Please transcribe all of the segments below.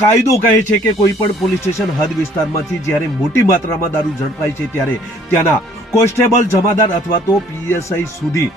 કાયદો કહે છે કે કોઈ પણ પોલીસ સ્ટેશન હદ વિસ્તારમાંથી જ્યારે મોટી માત્રામાં દારૂ ઝડપાય છે ત્યારે ત્યાંના કોન્સ્ટેબલ, જમાદાર અથવા તો પીએસઆઈ સુધી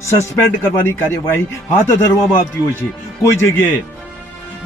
સસ્પેન્ડ કરવાની કાર્યવાહી હાથ ધરવામાં આવતી હોય છે. કોઈ જગ્યાએ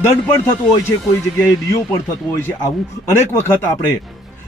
દંડ પણ થતો હોય છે, કોઈ જગ્યાએ ડીઓ પણ થતો હોય છે. આવું અનેક વખત આપણે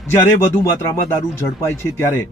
જ્યારે વધુ માત્રામાં દારૂ ઝડપાય છે ત્યારે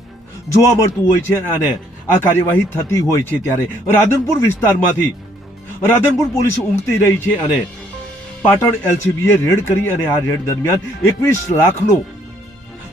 જોવા મળતું હોય છે અને આ કાર્યવાહી થતી હોય છે ત્યારે. રાધનપુર વિસ્તારમાંથી રાધનપુર પોલીસ ઊંઘતી રહી છે અને પાટણ એલસીબીએ રેડ કરી અને આ રેડ દરમિયાન એકવીસ લાખનો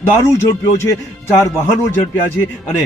દારૂ ઝડપ્યો છે, ચાર વાહનો ઝડપ્યા છે અને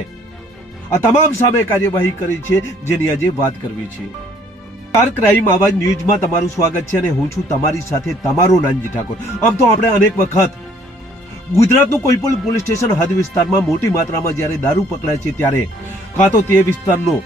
આ તમામ સામે કાર્યવાહી કરી છે, જેની આજે વાત કરવી છે. કાર ક્રાઇમ આવાજ ન્યૂઝમાં તમારું સ્વાગત છે અને હું છું તમારી સાથે તમારો નાનજી ઠાકોર. આમ તો આપણે અનેક વખત ગુજરાતનું કોઈ પણ પોલીસ સ્ટેશન હદ વિસ્તારમાં મોટી માત્રામાં જ્યારે દારૂ પકડાય છે ત્યારે કાં તો તે વિસ્તારનો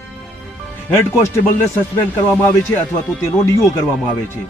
હેડ કોન્સ્ટેબલને સસ્પેન્ડ કરવામાં આવે છે અથવા તો તેનો ડીઓ કરવામાં આવે છે.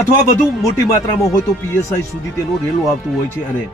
અથવા વધુ મોટી માત્રામાં હોય તો પીએસઆઈ સુધી તેનો રેલો આવતું હોય છે અને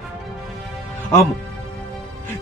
આમ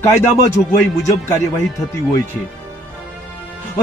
કાયદામાં જોગવાઈ મુજબ કાર્યવાહી થતી હોય છે.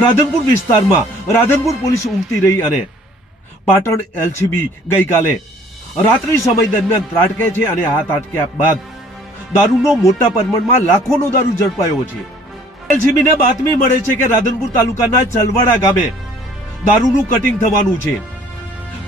રાધનપુર વિસ્તારમાં રાધનપુર પોલીસ ઉમટી રહી અને પાટણ એલસીબી ગઈકાલે રાત્રિ સમય દરમિયાન ત્રાટકે છે અને આ ત્રાટક્યા બાદ દારૂનો મોટા પ્રમાણમાં લાખોનો દારૂ ઝડપાયો છે. એલસીબીને બાતમી મળે છે કે રાધનપુર તાલુકાના ચલવાડા ગામે દારૂનું કટિંગ થવાનું છે.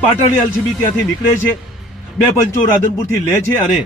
પાટણ એલસીબી ત્યાંથી નીકળે છે. બે પંચો રાધનપુરથી લે છે અને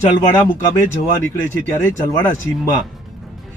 ચલવાડા મુકામે જવા નીકળે છે ત્યારે ચલવાડા સીમમાં.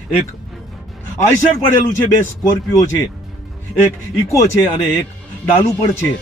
એક આઈસર પડેલું છે, બે સ્કોર્પિયો છે. એક ઇકો છે અને એક ડાલુ પણ છે.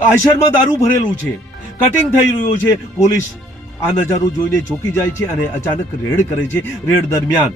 આઈસરમાં દારૂ ભરેલું છે. કટિંગ થઈ રહ્યું છે. પોલીસ આ નજારો જોઈને ચોકી જાય છે અને અચાનક રેડ કરે છે. રેડ દરમિયાન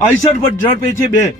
આઈસર પર ઝડપે છે બે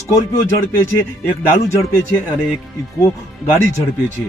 સ્કોર્પિયો ઝડપે છે, એક ડાલુ ઝડપે છે અને એક ઇકો ગાડી ઝડપે છે.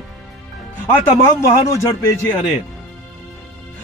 આ તમામ વાહનો ઝડપે છે અને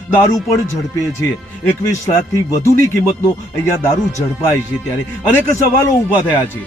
દારૂ પણ ઝડપે છે. એકવીસ લાખથી વધુની કિંમતનો અહીંયા દારૂ ઝડપાય છે ત્યારે અનેક સવાલો ઊભા થયા છે.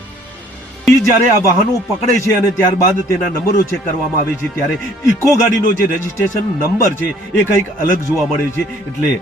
જ્યારે આ વાહનો પકડે છે અને ત્યારબાદ તેના નંબરો ચેક કરવામાં આવે છે ત્યારે ઇકો ગાડીનો જે રજીસ્ટ્રેશન નંબર છે એ કંઈક અલગ જોવા મળે છે. એટલે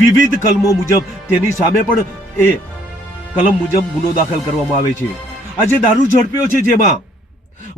વિવિધ કલમો મુજબ તેની સામે પણ એ કલમ મુજબ ગુનો દાખલ કરવામાં આવે છે. આજે દારૂ ઝડપ્યો છે જેમાં,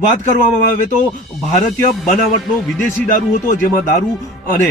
વાત કરવામાં આવે તો ભારતીય બનાવટનો વિદેશી દારૂ હતો જેમાં દારૂ અને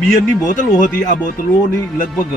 બિયરની બોટલો હતી. આ બોટલોની લગભગ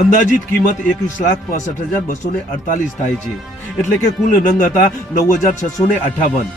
અંદાજિત કિંમત એકવીસ લાખ પાસઠ હજાર બસો ને અડતાલીસ થાય છે. એટલે કે કુલ નંગ હતા નવ હજાર છસો ને અઠાવન.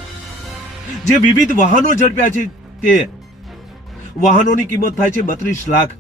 જે વિવિધ વાહનો ઝડપ્યા છે તે વાહનોની કિંમત થાય છે બત્રીસ લાખ.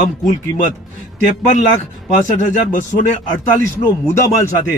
આમ કુલ કિંમત ત્રેપન લાખ પાસઠ હજાર બસો ને અડતાલીસ નો મુદ્દામાલ સાથે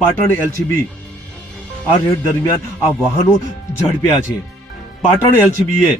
પાટણ એલસીબી આ રેડ દરમિયાન આ વાહનો ઝડપ્યા છે. પાટણ એલસીબીએ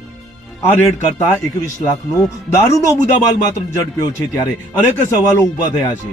આ રેડ કરતા એકવીસ લાખનો દારૂનો મુદ્દામાલ માત્ર ઝડપ્યો છે ત્યારે અનેક સવાલો ઊભા થયા છે.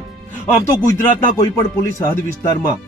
આમ તો ગુજરાતના કોઈ પણ પોલીસ હદ વિસ્તારમાં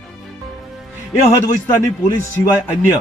એ હદ વિસ્તારની પોલીસ સિવાય અન્ય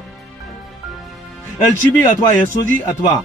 એલસીબી અથવા એસઓજી અથવા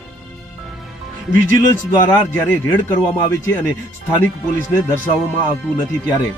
વિજિલન્સ દ્વારા જ્યારે રેડ કરવામાં આવે છે અને સ્થાનિક પોલીસને દર્શાવવામાં આવતું નથી ત્યારે.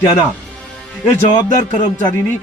ત્યાંના એ જવાબદાર કર્મચારીની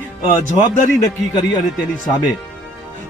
જવાબદારી નક્કી કરી અને તેની સામે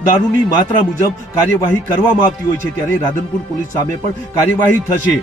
દારૂની માત્રા મુજબ કાર્યવાહી કરવામાં આવતી હોય છે ત્યારે રાધનપુર પોલીસ સામે પણ કાર્યવાહી થશે.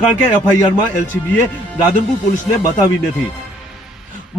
કારણ કે એફઆઈઆરમાં એલસીબીએ રાધનપુર પોલીસને બતાવી નથી.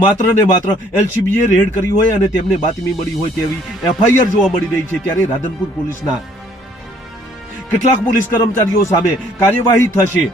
માત્ર ને માત્ર એલસીબીએ રેડ કરી હોય અને તેમને બાતમી મળી હોય તેવી એફઆઈઆર જોવા મળી રહી છે ત્યારે રાધનપુર પોલીસના કેટલાક પોલીસ કર્મચારીઓ સામે કાર્યવાહી થશે.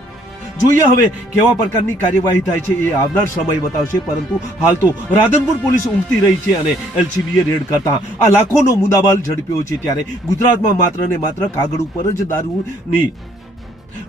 જોઈએ હવે કેવા પ્રકારની કાર્યવાહી થાય છે એ આવનાર સમય બતાવશે, પરંતુ હાલ તો રાધનપુર પોલીસ ઉમટી રહી છે અને એલસીબીએ રેડ કરતા આ લાખોનો મુદ્દામાલ ઝડપ્યો છે ત્યારે ગુજરાતમાં માત્ર ને માત્ર કાગળ ઉપર જ દારૂની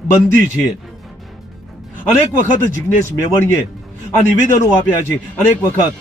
બંધી છે. અનેક વખત જિગ્નેશ મેવણીએ આ નિવેદનો આપ્યા છે. અનેક વખત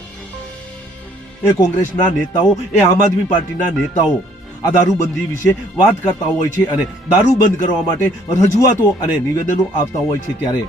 એ કોંગ્રેસના નેતાઓ, એ આમ આદમી પાર્ટીના નેતાઓ આ દારૂબંધી વિશે વાત કરતા હોય છે અને દારૂ બંધ કરવા માટે રજૂઆતો અને નિવેદનો આપતા હોય છે ત્યારે.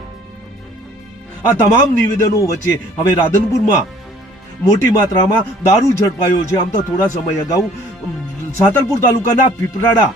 આ તમામ નિવેદનો વચ્ચે હવે રાધનપુરમાં મોટી માત્રામાં દારૂ ઝડપાયો છે. આમ તો થોડા સમય અગાઉ સાતલપુર તાલુકાના પીપરાડા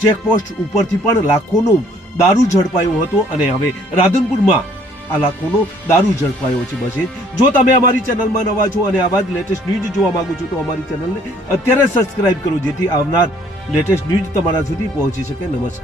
ચેકપોસ્ટ ઉપરથી પણ લાખોનો દારૂ ઝડપાયો હતો અને હવે રાધનપુરમાં આ લાખોનો દારૂ ઝડપાયો છે બસ. જો તમે અમારી ચેનલમાં નવા છો અને આવા જ લેટેસ્ટ ન્યૂઝ જોવા માંગો છો, તો અમારી ચેનલને અત્યારે સબસ્ક્રાઇબ કરો, જેથી આવનાર લેટેસ્ટ ન્યૂઝ તમારા સુધી પહોંચી શકે. નમસ્કાર.